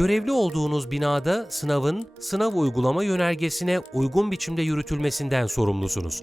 Görevli olduğunuz binada sınavın sınav uygulama yönergesine uygun biçimde yürütülmesinden sorumlusunuz.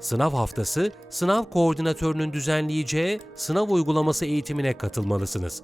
Sınav haftası, sınav koordinatörünün düzenleyeceği sınav uygulaması eğitimine katılmalısınız.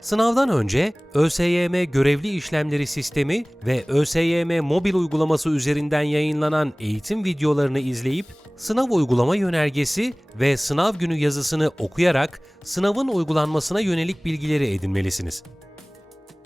Sınavdan önce ÖSYM Görevli İşlemleri Sistemi ve ÖSYM mobil uygulaması üzerinden yayınlanan eğitim videolarını izleyip sınav uygulama yönergesi ve sınav günü yazısını okuyarak sınavın uygulanmasına yönelik bilgileri edinmelisiniz.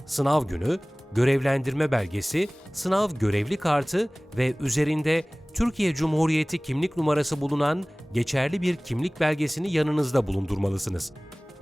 Sınav günü, görevlendirme belgesi, sınav görevli kartı ve üzerinde Türkiye Cumhuriyeti kimlik numarası bulunan geçerli bir kimlik belgesini yanınızda bulundurmalısınız.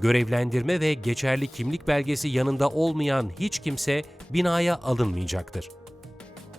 Görevlendirme ve geçerli kimlik belgesi yanında olmayan hiç kimse binaya alınmayacaktır.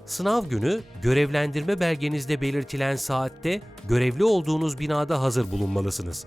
Sınav günü görevlendirme belgenizde belirtilen saatte görevli olduğunuz binada hazır bulunmalısınız.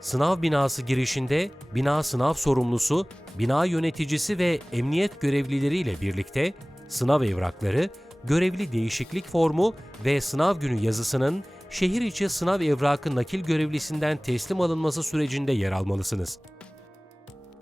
Sınav binası girişinde bina sınav sorumlusu, bina yöneticisi ve emniyet görevlileriyle birlikte sınav evrakları, görevli değişiklik formu ve sınav günü yazısının şehir içi sınav evrakı nakil görevlisinden teslim alınması sürecinde yer almalısınız.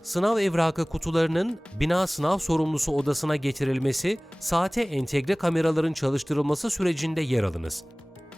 Sınav evrakı kutularının bina sınav sorumlusu odasına getirilmesi, saate entegre kameraların çalıştırılması sürecinde yer alınız.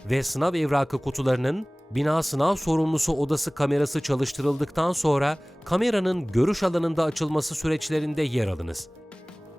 Ve sınav evrakı kutularının bina sınav sorumlusu odası kamerası çalıştırıldıktan sonra kameranın görüş alanında açılması süreçlerinde yer alınız.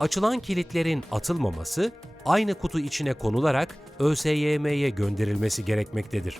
Açılan kilitlerin atılmaması, aynı kutu içine konularak ÖSYM'ye gönderilmesi gerekmektedir.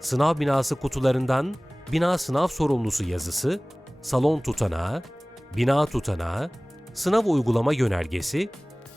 Sınav binası kutularından bina sınav sorumlusu yazısı, salon tutanağı, bina tutanağı, sınav uygulama yönergesi,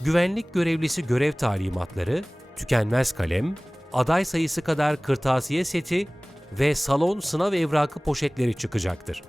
güvenlik görevlisi görev talimatları, tükenmez kalem, aday sayısı kadar kırtasiye seti ve salon sınav evrakı poşetleri çıkacaktır.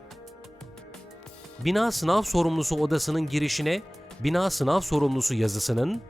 Bina sınav sorumlusu odasının girişine bina sınav sorumlusu yazısının,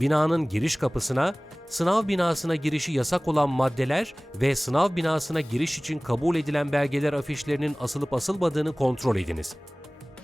binanın giriş kapısına, sınav binasına girişi yasak olan maddeler ve sınav binasına giriş için kabul edilen belgeler afişlerinin asılıp asılmadığını kontrol ediniz.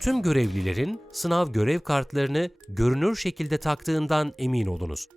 Tüm görevlilerin sınav görev kartlarını görünür şekilde taktığından emin olunuz.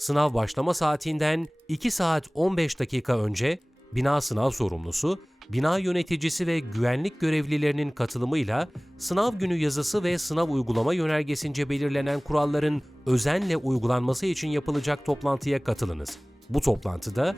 Sınav başlama saatinden 2 saat 15 dakika önce bina sınav sorumlusu, bina yöneticisi ve güvenlik görevlilerinin katılımıyla sınav günü yazısı ve sınav uygulama yönergesince belirlenen kuralların özenle uygulanması için yapılacak toplantıya katılınız. Bu toplantıda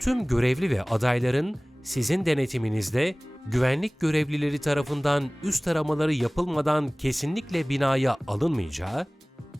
tüm görevli ve adayların sizin denetiminizde güvenlik görevlileri tarafından üst aramaları yapılmadan kesinlikle binaya alınmayacağı,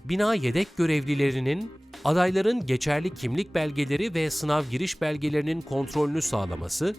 bina yedek görevlilerinin adayların geçerli kimlik belgeleri ve sınav giriş belgelerinin kontrolünü sağlaması,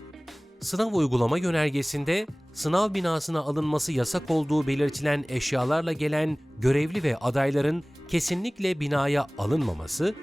sınav uygulama yönergesinde sınav binasına alınması yasak olduğu belirtilen eşyalarla gelen görevli ve adayların kesinlikle binaya alınmaması,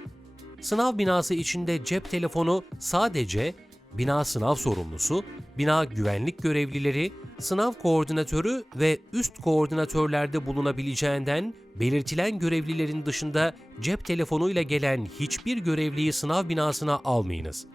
sınav binası içinde cep telefonu sadece bina sınav sorumlusu, bina güvenlik görevlileri, sınav koordinatörü ve üst koordinatörlerde bulunabileceğinden belirtilen görevlilerin dışında cep telefonuyla gelen hiçbir görevliyi sınav binasına almayınız.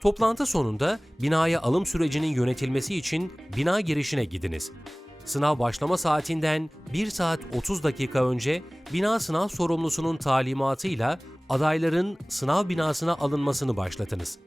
Toplantı sonunda binaya alım sürecinin yönetilmesi için bina girişine gidiniz. Sınav başlama saatinden 1 saat 30 dakika önce bina sınav sorumlusunun talimatıyla adayların sınav binasına alınmasını başlatınız.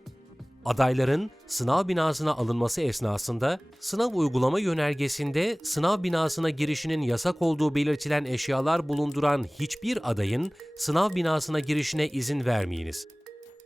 Adayların sınav binasına alınması esnasında sınav uygulama yönergesinde sınav binasına girişinin yasak olduğu belirtilen eşyalar bulunduran hiçbir adayın sınav binasına girişine izin vermeyiniz.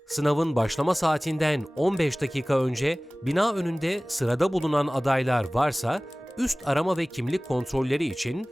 Sınavın başlama saatinden 15 dakika önce bina önünde sırada bulunan adaylar varsa üst arama ve kimlik kontrolleri için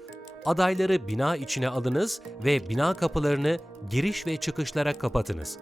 adayları bina içine alınız ve bina kapılarını giriş ve çıkışlara kapatınız.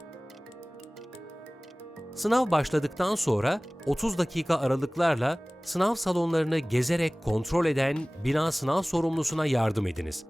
Sınav başladıktan sonra 30 dakika aralıklarla sınav salonlarını gezerek kontrol eden bina sınav sorumlusuna yardım ediniz.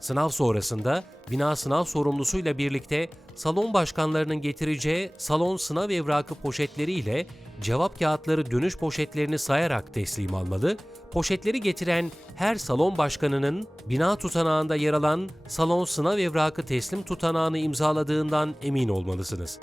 Sınav sonrasında bina sınav sorumlusuyla birlikte salon başkanlarının getireceği salon sınav evrakı poşetleriyle cevap kağıtları dönüş poşetlerini sayarak teslim almalı, poşetleri getiren her salon başkanının bina tutanağında yer alan salon sınav evrakı teslim tutanağını imzaladığından emin olmalısınız.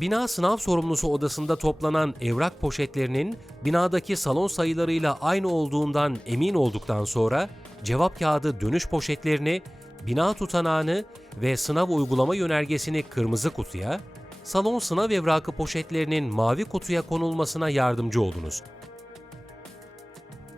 Bina sınav sorumlusu odasında toplanan evrak poşetlerinin binadaki salon sayılarıyla aynı olduğundan emin olduktan sonra cevap kağıdı dönüş poşetlerini, bina tutanağını ve sınav uygulama yönergesini kırmızı kutuya, salon sınav evrakı poşetlerinin mavi kutuya konulmasına yardımcı olunuz.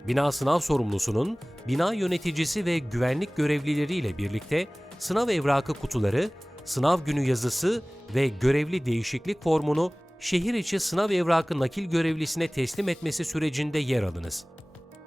Bina sınav sorumlusunun, bina yöneticisi ve güvenlik görevlileriyle birlikte sınav evrakı kutuları, sınav günü yazısı ve görevli değişiklik formunu şehir içi sınav evrakı nakil görevlisine teslim etmesi sürecinde yer alınız.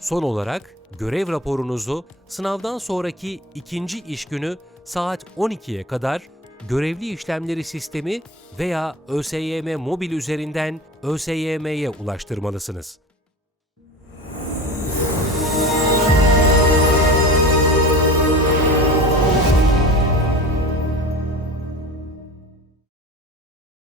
Son olarak görev raporunuzu sınavdan sonraki ikinci iş günü saat 12'ye kadar görevli işlemleri sistemi veya ÖSYM mobil üzerinden ÖSYM'ye ulaştırmalısınız.